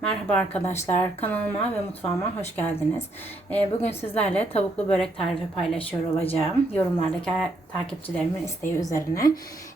Merhaba arkadaşlar, kanalıma ve mutfağıma hoş geldiniz. Ee, Bugün sizlerle tavuklu börek tarifi paylaşıyor olacağım. Yorumlardaki takipçilerimin isteği üzerine.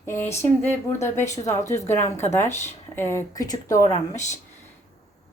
Ee, Şimdi burada 500-600 gram kadar e, küçük doğranmış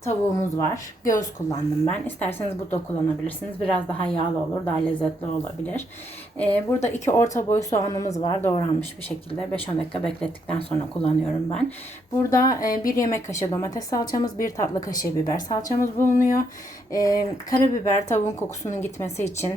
tavuğumuz var. Göğüs kullandım ben. İsterseniz bu da kullanabilirsiniz. Biraz daha yağlı olur, daha lezzetli olabilir. Ee, burada iki orta boy soğanımız var. Doğranmış bir şekilde. 5-10 dakika beklettikten sonra kullanıyorum ben. Burada e, bir yemek kaşığı domates salçamız, bir tatlı kaşığı biber salçamız bulunuyor. Ee, karabiber tavuğun kokusunun gitmesi için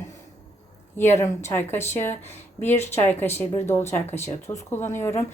yarım çay kaşığı, bir çay kaşığı, bir dolu çay kaşığı tuz kullanıyorum.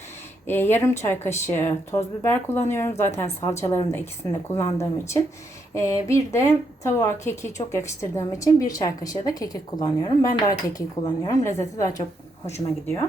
Ee, yarım çay kaşığı toz biber kullanıyorum. Zaten salçalarını da ikisini de kullandığım için. Ee, bir de tavuğa keki çok yakıştırdığım için bir çay kaşığı da kekik kullanıyorum. Ben daha keki kullanıyorum. Lezzeti daha çok hoşuma gidiyor.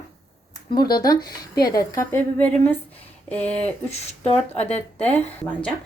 Burada da bir adet kapya biberimiz, 3-4 adet de kullanacağım.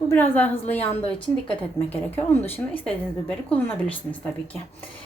Bu biraz daha hızlı yandığı için dikkat etmek gerekiyor. Onun dışında istediğiniz biberi kullanabilirsiniz tabii ki.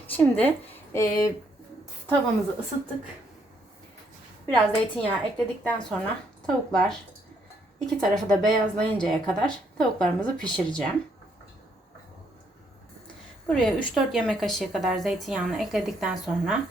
Şimdi e, tavamızı ısıttık. Biraz zeytinyağı ekledikten sonra tavuklar iki tarafı da beyazlayıncaya kadar tavuklarımızı pişireceğim. Buraya 3-4 yemek kaşığı kadar zeytinyağını ekledikten sonra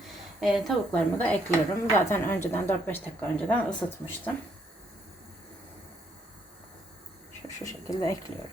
e, tavuklarımı da ekliyorum. Zaten önceden 4-5 dakika önceden ısıtmıştım. Şu, şu şekilde ekliyorum.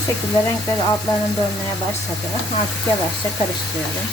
Bu şekilde renkleri altlarının dönmeye başladı. Artık yavaşça karıştırıyorum.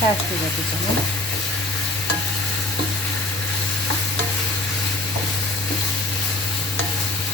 Ters yüz edeceğim.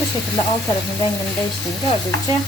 Bu şekilde alt tarafın renginin değiştiğini gördükçe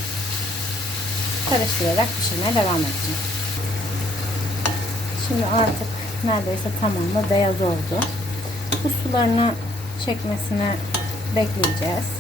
karıştırarak pişirmeye devam edeceğim. Şimdi artık neredeyse tamamı beyaz oldu. Bu sularını çekmesini bekleyeceğiz.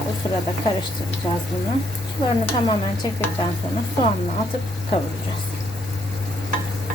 O sırada karıştıracağız bunu. Sularını tamamen çektikten sonra soğanla atıp kavuracağız.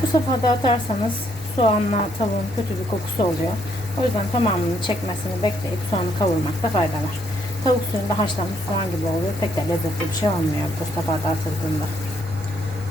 Bu safhada atarsanız soğanla tavuğun kötü bir kokusu oluyor. O yüzden tamamını çekmesini bekleyip soğanı kavurmakta fayda var. Tavuk suyunda haşlanmış soğan gibi oluyor. Pek de lezzetli bir şey olmuyor bu safhada atıldığında.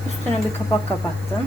Üstüne bir kapak kapattım.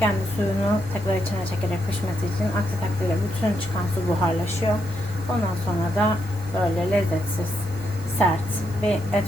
Kendi suyunu tekrar içine çekerek pişmesi için aksi takdirde bütün çıkan su buharlaşıyor. Ondan sonra da böyle lezzetsiz, sert bir et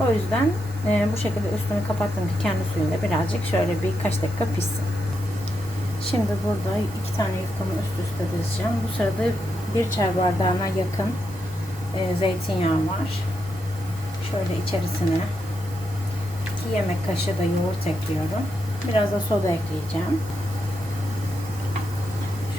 o yüzden e, bu şekilde üstünü kapattım ki kendi suyunda birazcık şöyle birkaç dakika pişsin. Şimdi burada iki tane yufkamı üst üste dizeceğim. Bu sırada bir çay bardağına yakın e, zeytinyağı var. Şöyle içerisine iki yemek kaşığı da yoğurt ekliyorum. Biraz da soda ekleyeceğim.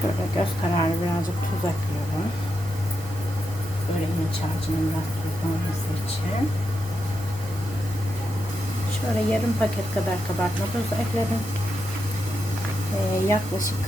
Şöyle göz kararı birazcık tuz ekliyorum. Harcının biraz tuzlanması için. Şöyle yarım paket kadar kabartma tozu ekledim. Ee, yaklaşık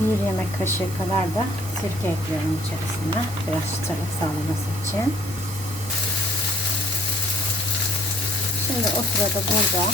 bir yemek kaşığı kadar da sirke ekliyorum içerisine. Biraz çıtırlık sağlaması için. Şimdi o sırada burada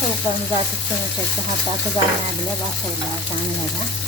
tavuklarımız artık suyunu çekti. Hatta kızarmaya bile başladılar kendileri.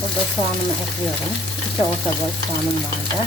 Burada soğanımı ekliyorum. İki orta boy soğanım vardı.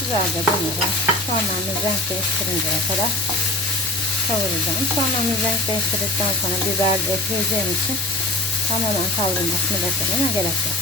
Güzelce bunları soğanlarımız renk değiştirinceye kadar kavuracağım. Soğanlarımız renk değiştirdikten sonra biber de ekleyeceğim için tamamen kavrulmasını beklememe gerek yok.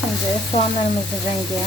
Şimdi soğanlarımızın rengi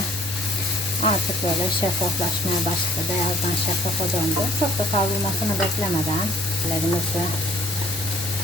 artık böyle şeffaflaşmaya başladı. Beyazdan şeffafa döndü. Çok da kavrulmasını beklemeden ellerimizi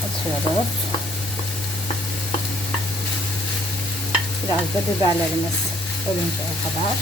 atıyoruz. Biraz da biberlerimiz ölünceye kadar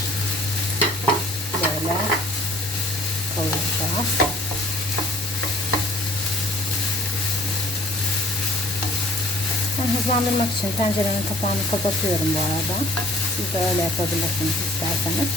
böyle kavuracağız. Ben hızlandırmak için tencerenin kapağını kapatıyorum bu arada. Siz de öyle yapabilirsiniz isterseniz.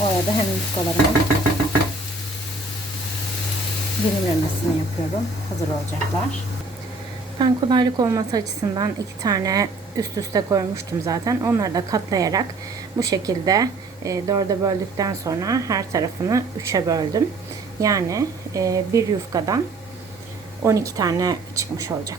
O arada hem yufkalarımın dilimlemesini yapıyorum. Hazır olacaklar. Ben kolaylık olması açısından iki tane üst üste koymuştum zaten. Onları da katlayarak bu şekilde e, dörde böldükten sonra her tarafını üçe böldüm. Yani e, bir yufkadan 12 tane çıkmış olacak.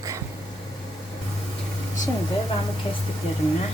Şimdi ben bu kestiklerimi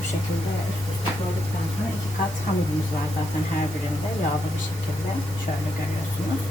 bu şekilde üst üste koyduktan sonra iki kat hamurumuz var zaten her birinde yağlı bir şekilde. Şöyle görüyorsunuz.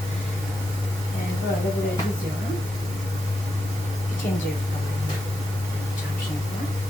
Ee, böyle buraya diziyorum. İkinci yapacağım şimdi.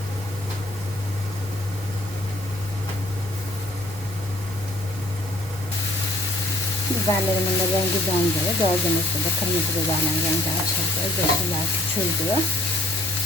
Biberlerimin de rengi döndü. Gördüğünüz gibi kırmızı biberlerin rengi açıldı. Yeşiller küçüldü.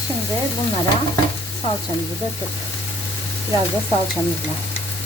Şimdi bunlara salçamızı döküp biraz da salçamızla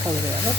kavuruyoruz.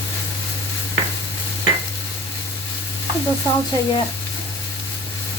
Burada salçayı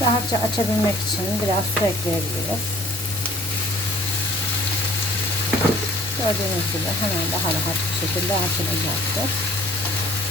rahatça açabilmek için biraz su ekleyebiliriz. Gördüğünüz gibi hemen daha rahat bir şekilde açılacaktır.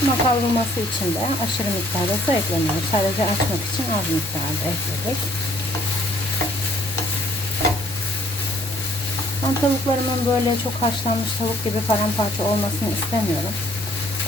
Ama kavrulması için de aşırı miktarda su eklemiyoruz. Sadece açmak için az miktarda ekledik. Ben tavuklarımın böyle çok haşlanmış tavuk gibi paramparça olmasını istemiyorum.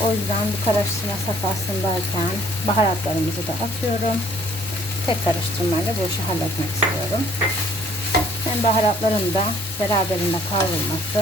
O yüzden bu karıştırma safhasındayken baharatlarımızı da atıyorum. Tek karıştırmayla bu işi halletmek istiyorum. Hem baharatların da beraberinde kavrulması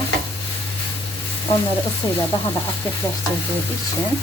onları ısıyla daha da aktifleştirdiği için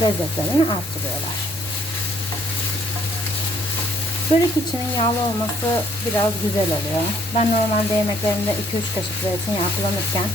lezzetlerini arttırıyorlar. Börek içinin yağlı olması biraz güzel oluyor. Ben normalde yemeklerimde 2-3 kaşık zeytinyağı kullanırken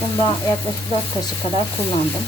bunda yaklaşık 4 kaşık kadar kullandım.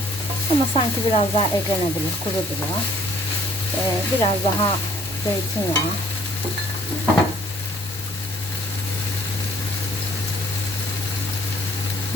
Ama sanki biraz daha eklenebilir, kuru duruyor. Ee, biraz daha zeytinyağı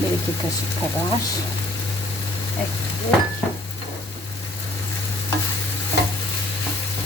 bir iki kaşık kadar ekledik.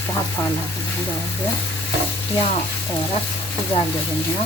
Daha parlak gördü. Yağ olarak güzel görünüyor.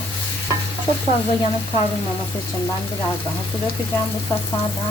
Çok fazla yanık kavrulmaması için ben biraz daha su dökeceğim bu safhada.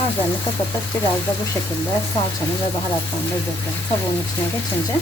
Ağzını kapatıp biraz da bu şekilde salçanın ve baharatların lezzetleri tavuğun içine geçince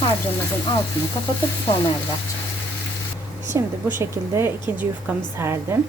harcımızın altını kapatıp soğumaya bırakacağım. Şimdi bu şekilde ikinci yufkamı serdim.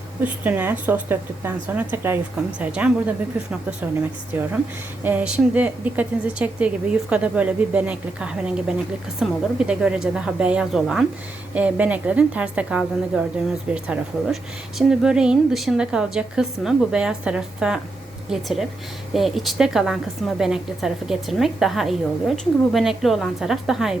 Üstüne sos döktükten sonra tekrar yufkamı sereceğim. Burada bir püf nokta söylemek istiyorum. Ee, şimdi dikkatinizi çektiği gibi yufkada böyle bir benekli kahverengi benekli kısım olur. Bir de görece daha beyaz olan e, beneklerin terste kaldığını gördüğümüz bir taraf olur. Şimdi böreğin dışında kalacak kısmı bu beyaz tarafta getirip e, içte kalan kısmı benekli tarafı getirmek daha iyi oluyor. Çünkü bu benekli olan taraf daha iyi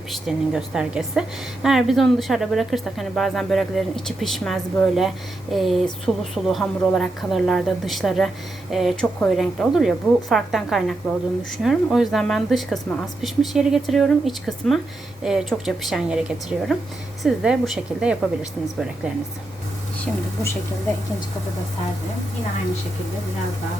piştiğinin göstergesi. Eğer biz onu dışarıda bırakırsak hani bazen böreklerin içi pişmez böyle e, sulu sulu hamur olarak kalırlar da dışları e, çok koyu renkli olur ya bu farktan kaynaklı olduğunu düşünüyorum. O yüzden ben dış kısmı az pişmiş yeri getiriyorum. iç kısmı e, çokça pişen yere getiriyorum. Siz de bu şekilde yapabilirsiniz böreklerinizi. Şimdi bu şekilde ikinci katı da serdim. Yine aynı şekilde biraz daha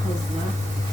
hızlı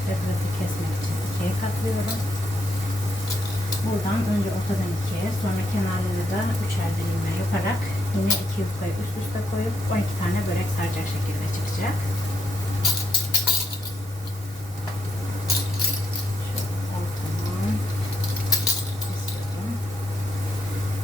ve pratik kesmek için ikiye katlıyorum. Buradan önce ortadan ikiye, sonra kenarları da üçer dilimle yaparak yine iki yufkayı üst üste koyup 12 tane börek saracak şekilde çıkacak. Şöyle ortadan kesiyorum.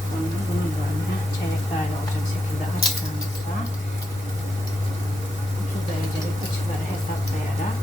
Sonra bunu böyle çeyrek daire olacak şekilde açtığımızda 30 derecelik açıları hesaplayarak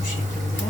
bu şekilde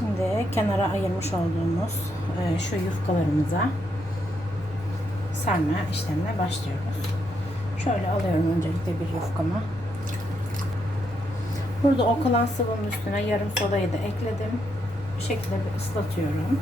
Şimdi kenara ayırmış olduğumuz e, şu yufkalarımıza sarma işlemine başlıyoruz. Şöyle alıyorum öncelikle bir yufkamı. Burada o kalan sıvının üstüne yarım sodayı da ekledim. Bu şekilde bir ıslatıyorum.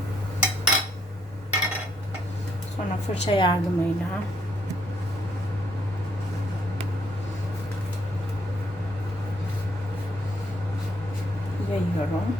Sonra fırça yardımıyla yayıyorum.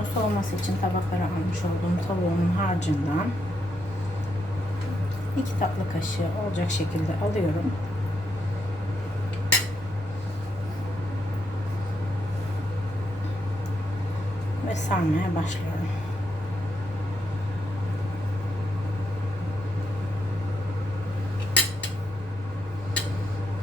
Sonra soğuması için tabaklara almış olduğum tavuğumun harcından iki tatlı kaşığı olacak şekilde alıyorum. Ve sarmaya başlıyorum.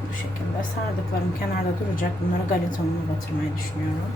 Bu şekilde sardıklarım kenarda duracak. Bunları galeta ununa batırmayı düşünüyorum.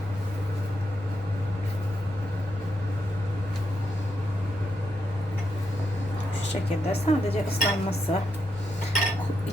Şu şekilde sadece ıslanması,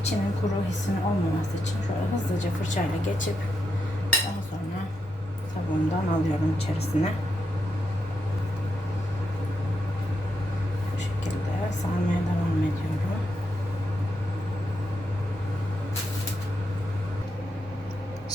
içinin kuru hissinin olmaması için şöyle hızlıca fırçayla geçip daha sonra tavuğumdan alıyorum içerisine. Bu şekilde sarmaya devam ediyorum.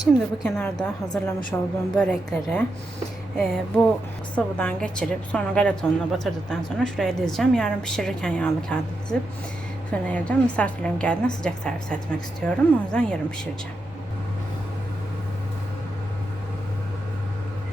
Şimdi bu kenarda hazırlamış olduğum börekleri e, bu sıvıdan geçirip sonra galeta ununa batırdıktan sonra şuraya dizeceğim. Yarın pişirirken yağlı kağıdı dizip fırına vereceğim. Misafirlerim geldiğinde sıcak servis etmek istiyorum. O yüzden yarın pişireceğim.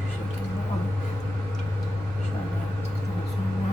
Şu şekilde alıp şöyle yaptıktan sonra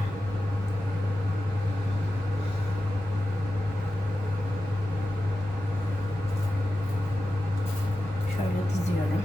şöyle diziyorum.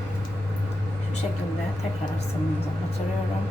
Şu şekilde tekrar sıvımıza batırıyorum.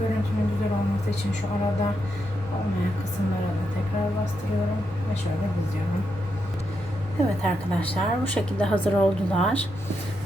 Görüntünün güzel olması için şu arada olmayan kısımlara da tekrar bastırıyorum ve şöyle diziyorum. Evet arkadaşlar bu şekilde hazır oldular.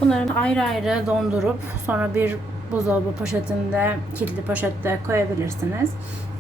Bunları ayrı ayrı dondurup sonra bir buzdolabı poşetinde, kilitli poşette koyabilirsiniz.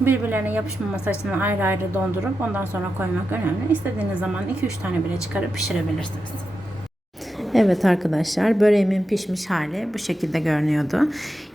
Birbirlerine yapışmaması açısından ayrı ayrı dondurup ondan sonra koymak önemli. İstediğiniz zaman 2-3 tane bile çıkarıp pişirebilirsiniz. Evet arkadaşlar böreğimin pişmiş hali bu şekilde görünüyordu.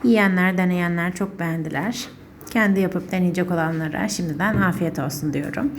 Yiyenler deneyenler çok beğendiler. Kendi yapıp deneyecek olanlara şimdiden afiyet olsun diyorum.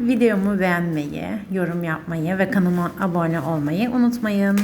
Videomu beğenmeyi, yorum yapmayı ve kanalıma abone olmayı unutmayın.